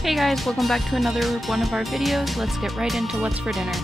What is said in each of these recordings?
Hey guys, welcome back to another one of our videos. Let's get right into what's for dinner.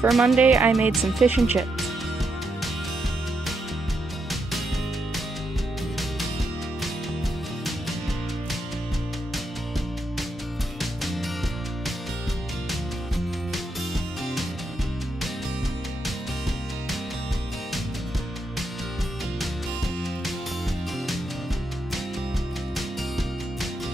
For Monday, I made some fish and chips.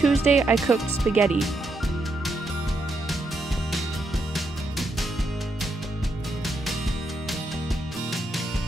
Tuesday, I cooked spaghetti.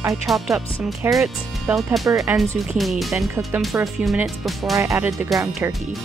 I chopped up some carrots, bell pepper, and zucchini, then cooked them for a few minutes before I added the ground turkey.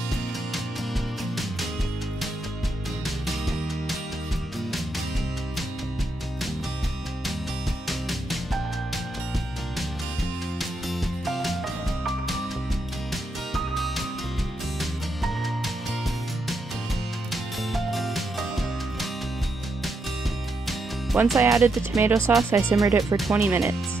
Once I added the tomato sauce, I simmered it for 20 minutes.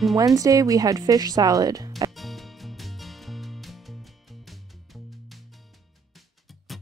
On Wednesday, we had fish salad.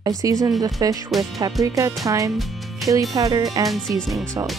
I seasoned the fish with paprika, thyme, chili powder, and seasoning salt.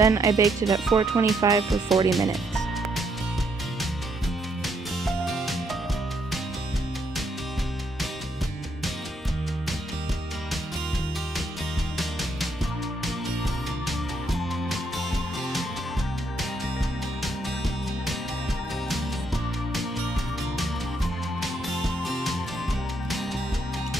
Then I baked it at 425 for 40 minutes.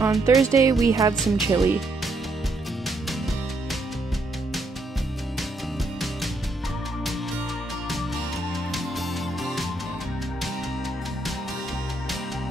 On Thursday, we had some chili.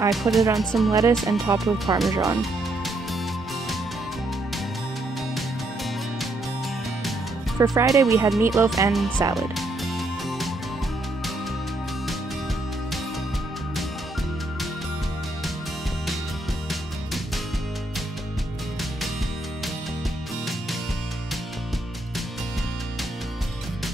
I put it on some lettuce and topped with parmesan. For Friday, we had meatloaf and salad.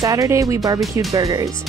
Saturday, we barbecued burgers.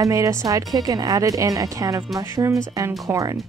I made a sidekick and added in a can of mushrooms and corn.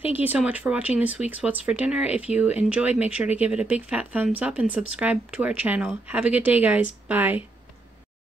Thank you so much for watching this week's What's for Dinner. If you enjoyed, make sure to give it a big fat thumbs up and subscribe to our channel. Have a good day, guys. Bye.